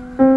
ห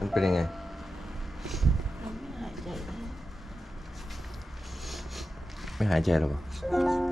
มันเป็นยังไง ไม่หายใจหรอวะ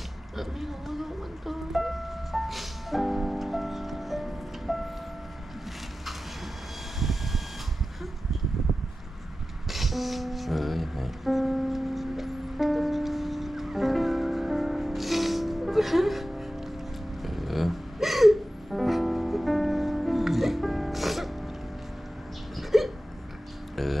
เออ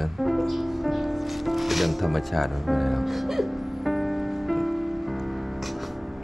เป็นเรื่องธรรมชาติมันไปแล้ว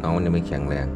น้องมันยังไม่แข็งแรง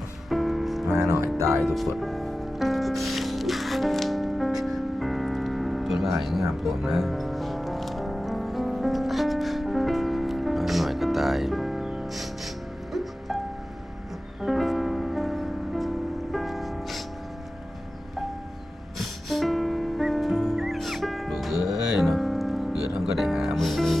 กิดทำก็ได้หามือหนึง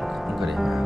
ทำก็ได้หา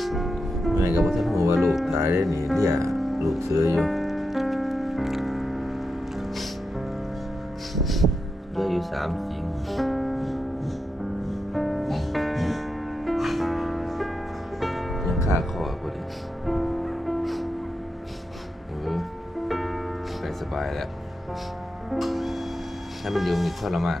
ทรมาน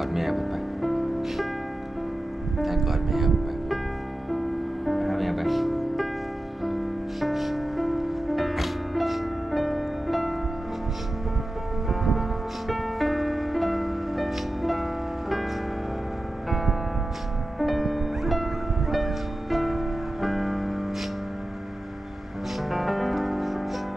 อดแม่ผมไป ถ้ากอดแม่ผม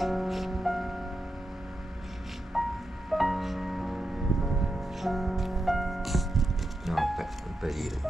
น้องไปมันไปดีเลย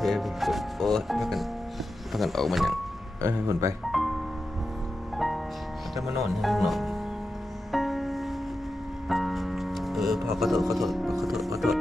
เนี่ยคนโอ้ยพากันพากันออกมาอย่างเอ้ยคนไปจะมานอนยังนอนเออพอขอโทษขอโทษขอโทษขอโทษ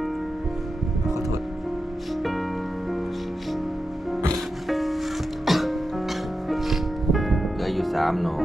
ขอโทษเหลืออยู่สามหนอ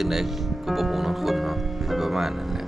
คับหรือจังไดก็บ่ฮู้เนาะคนเนาะประมาณนั้นแหละ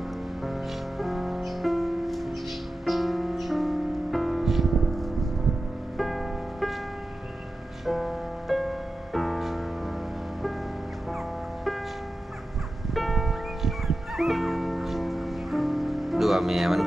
หรือว่าแม่มัน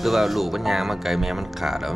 หรือว่าลูกมันยามาไกลแม่มันขาดแล้ว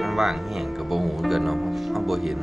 มันว่างแห้งกับบ่หูเกินเนาะเอาบ่เห็น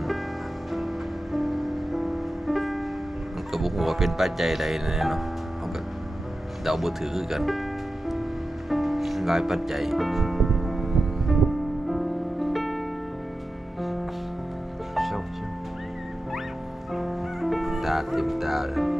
กับบุหัวเป็นปัจจัยใดแน่เนาะเขาก็เดาบ่ถือกันหลายปัจจัยตาเต็มตาเลย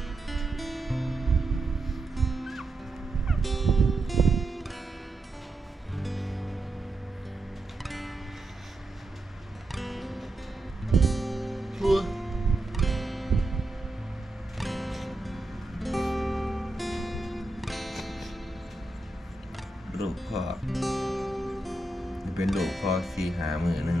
สี่หามือหนึ่ง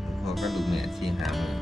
ลูกพ่อก็ดูแม่สี่หามือ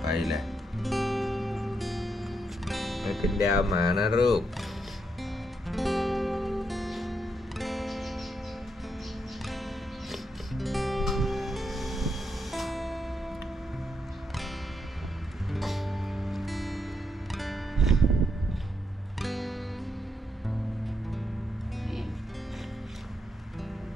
ไปแหละไปเป็นดาวหมานะลูก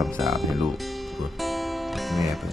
ความสะอาดให้ลูกแม่เพิ่ง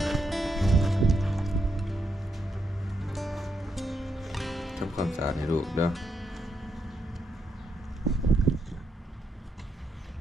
ทำความสะอาดให้ลูกเด้อ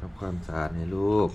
ทำความสะอาดให้ลูก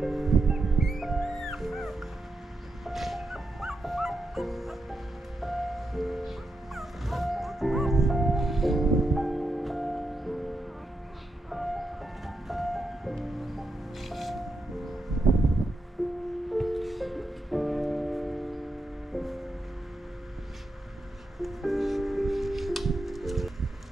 Thank you.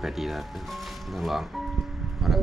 ไปดีแล้วต้องร้องพอแล้ว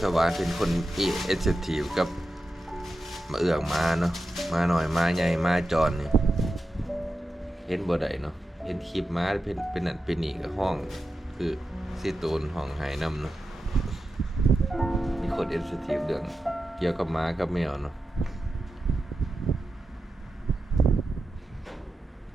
สวานเป็นคนเอีเอสทีฟกับมาเอื้องมาเนาะมาหน่อยมาใหญ่มาจอนนี่เห็นบ่ได้เนาะเห็นคลิปมาเป็นเป็นนั่นเป็นนี่กับห้อง คือซีตูนห้องไห้นำเนาะ เอ็นสทีฟเรื่องเกี่ยวกับหม้ากับแมวเนาะ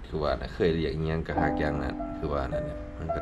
คือว่านะเคยเลี้ยงอิหยังกระหักอย่างนั้นคือว่านั่นเนี่ยมันก็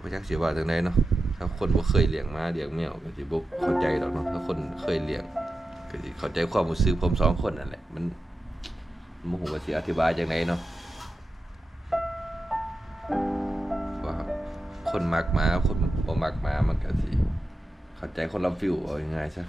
บ่จักสิว่าจังไดเนาะถ้าคนบ่เคยเลี้ยงม้าเลี้ยงแมวก็สิบ่เข้าใจดอกเนาะถ้าคนเคยเลี้ยงก็สิเข้าใจความรู้สึกผมสองคนนั่นแหละมันมันบ่ฮู้ว่าสิอธิบายจังไดเนาะ คนมักหมา คนบ่มักหมามันก็สิเข้าใจคนละฟิวเอาง่ายๆซะ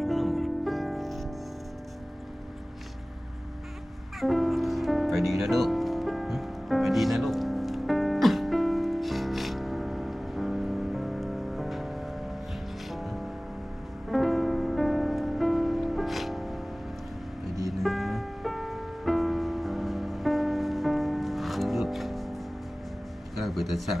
ก็ไปแต่สั่ง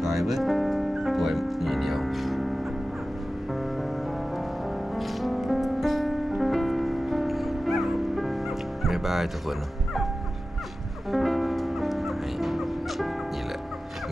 ถอยเว้ยถอยนี่เดียวบ๊ายบายทุกคนนี่แหละ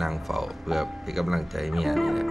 นั่งเฝ้าเพื่อเป็นกำลังใจเมียนี่แหละ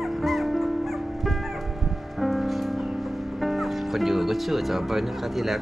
คนอยู่ก็ช่วยจะไปนะคะที่รัก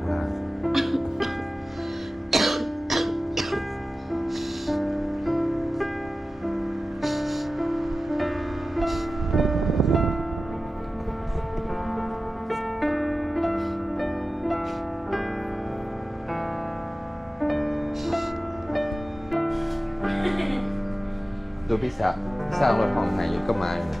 ดูพี่สาวสร้างรถของไหนอยู่ก็มาอยู่นะ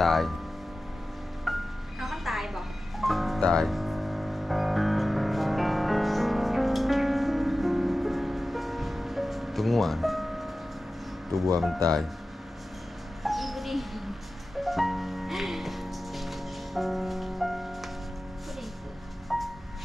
ตายเขามันตายบอกตาย ตัวงัวตัววัวมันตาย อีบุดีบุดี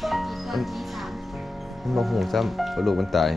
คือกี่ตัวกี่สามมันบอกหูซ้ำว่าลูกมันตาย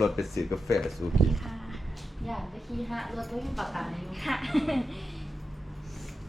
รถไปซื้อกาแฟสูกิน ค่ะ อยากจะขี่ฮะรถก็ยังประกันอยู่ค่ะ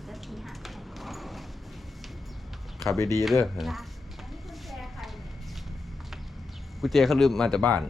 แล้วทีหักขับไปดีเด้อจ้ะอันนี้คุณแชร์ใครกูเจเขาลืมมาจากบ้าน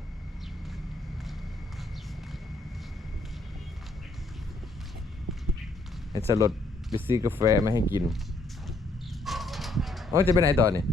ให้เช่ารถไปซื้อกาแฟมาให้กินโอ้ยจะไปไหนต่อนี่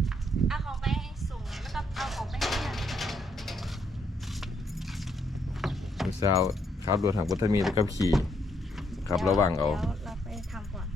เอาของไปให้สูงแล้วก็เอาของไปให้เนี่ย มีสาวขับรถทางพุทธมีแล้วก็ขี่ขับระวังเอา ดี๋ยวเราไปทำก่อน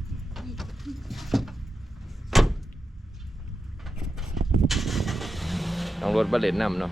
น้องรถบัลเลตนำเนาะ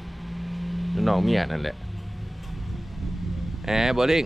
น้องเมียนั่นแหละแอร์บอลลิง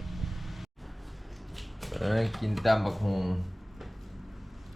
เอ้ยกินตามบักฮง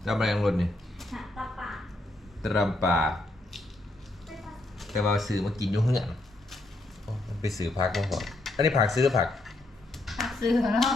ตามอะไรยังรถนี่หาตาปากตรำป่า แต่ว่าซื้อมากินอยุ่งเหงือนโอ้มันไปซื้อผักมาก่อน อันนี้ผักซื้อหรือผัก ผักซื้อเนาะ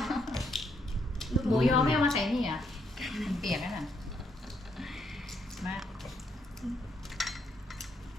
หมูยอไม่เอามาใส่นี่อะมันเปียกนั่นน่ะมา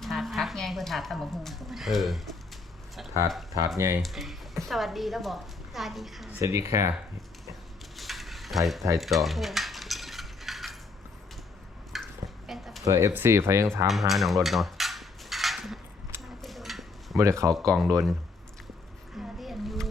ถาดพักไงคือถาดตำบักหุ่งเออ ถาด ถาดไง สวัสดีแล้วบอกสวัสดีค่ะสวัสดีค่ะไทยไทยต่อเป็นตะเพื่อ FC ไฟยังถามหาหนังรถเนาะ มาไปโดนบ่ได้เขากล่องโดน คาเรียนอยู่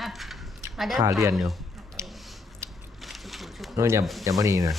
อะ มาเดินค่าเรียนอยู่นู่นอย่าอย่ามานี่นะ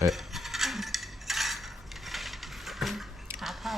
เออขาเข้า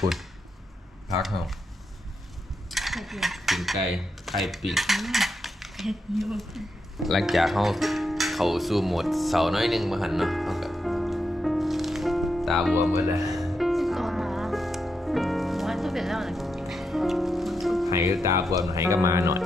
พูดพักเฮากินไก่ไข่ปีกหลังจากเฮาเข้าสู่โหมดเสาน้อยหนึงมาหันเนาะเฮาก็ตาบวมหมดแล้วโซนนะว่าจะเป็นแล้วนะไหก็ตาบวมไหก็มาหน่อย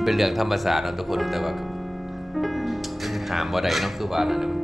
มันเป็นเรื่องธรรมศาสตร์เนาะทุกคนแต่ว่าก็หามบ่ได้เนาะคือว่านั่นน่ะมัน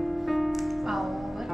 เป่าเบิด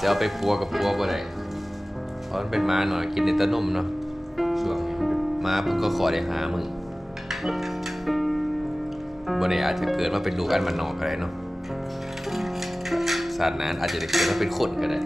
จะเอาไปพัวกับพัวบ่ได้เพราะมันเป็นม้าหน่อยกินในแตะนุ่มเนาะช่วงนี้มันเป็นม้ามันก็ขอได้หามึงบ่ได้อาจจะเกิดมาเป็นลูกอันมันนอกก็ได้เนาะศาสตร์นั้นอาจจะได้เกิดมาเป็นคนก็ได้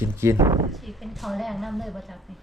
กินกินสีเป็นเขาแรกน้ำเลยประจักษ์นี่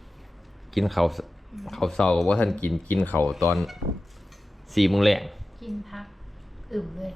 กินเขาวเขาวเศร้าว่าท่านกินกินเขาวตอนสี่โมงแรงกินพัก อึ่มเลย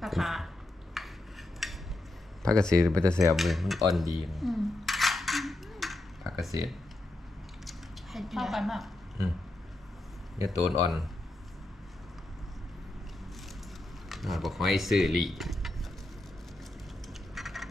ปลาขาผักเกษตรเป็นตะแซบเลยมันอ่อนดีอืมผักเกษตรเห็นอยู่เข้ากันะนมากอืมเนี่ยตัวอ่อนอ่าบอกให้ซื้อลี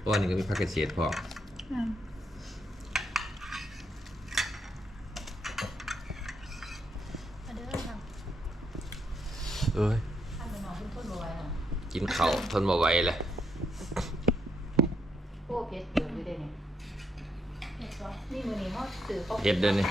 อ้วนนี่ก็มีผักเกษตรพออืมมาเด้อค่ะเอ้ย ท่านเป็นน้องคุณทนบ่ไหวน่ะกินเขาวทนมาไหว้เลยโอ้เพชรเดือดอยู่เด้เนี่ยเห็ดบ่นี่มือนี้เขาสื่อเขาเฮ็ดเด้อนี่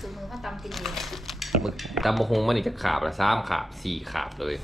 สื่อมือเขาตำกินเองมึกตำบะฮงมันนี่จะขาบละสามขาบสี่ขาบเลย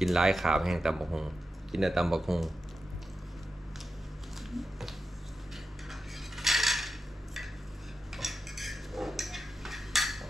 กินร้ายขาบแห้งตำบะฮงกินแต่ตำบะฮง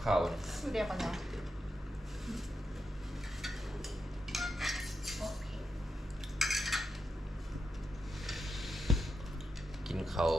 ข้าวนี่ดูเดียวกันเนาะโอเคกินเขาว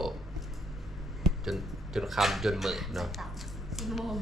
จนจนคำจนมือเนาะตับสี่โมง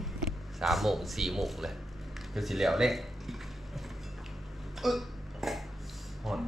สามโมงสี่โมงเลยจนสิแล้วเล็กอึ๊ะ หอน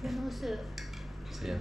เมนูสื่อเสียง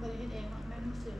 บริเวณเองว่าเมนูสื่อ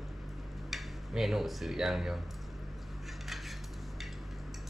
เมนูสื่ออย่างเดียว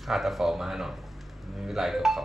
ข้าตะฟอมาหน่อยไม่เป็นไรกับเขา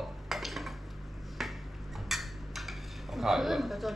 เอาข้าวอีกขึ้แล้นวก็จน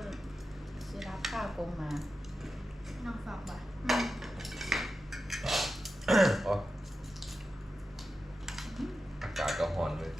สิรับข้าวกงมา น้องฝากบ่ะ อ๋ออากาศก็หอนเลย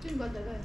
ขึ้นบนเลย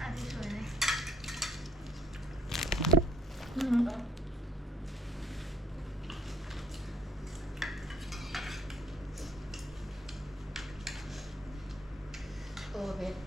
อันนี้สวยเลย อืมโอ้เพชร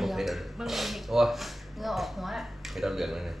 โอเคเลย บางที โอ้ย เงือออกหัวอะ เพชรเราเหลืองเลยเนี่ย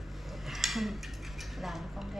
ด่านของแก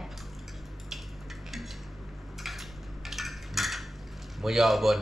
หมู ยอบน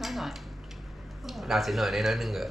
น้อยหน่อยดาสิหน่อยในน้อยหนึงก็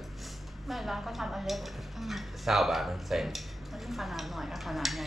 แม่ร้านก็ทำอันเล็กอืมเศร้าบาทนึงแสนมันไม่ขนาดหน่อยก็ขนาดไง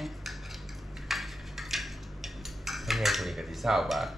ถ้าไงคุยกันที่เศร้าบาท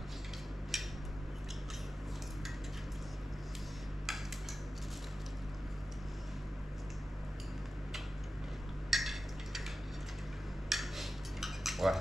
ว่า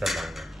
สำลังนะ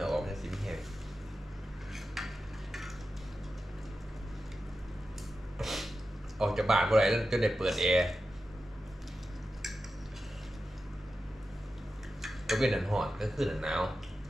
งื่อออกในซิมแห้งออกจาก บ้านเมื่อไหร่แล้วจะได้เปิดแอร์ก็เป็นหนันหอนก็คือหนันหนาว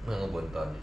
เมืองอุบลตอนนี้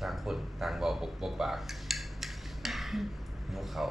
ต่างคนต่างเบาปกปกปากนกเขา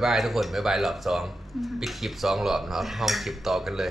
ายบายทุกคนบ๊ายบายรอบสองปิดคลิปสองรอบนะครับห้องคลิปต่อกันเลย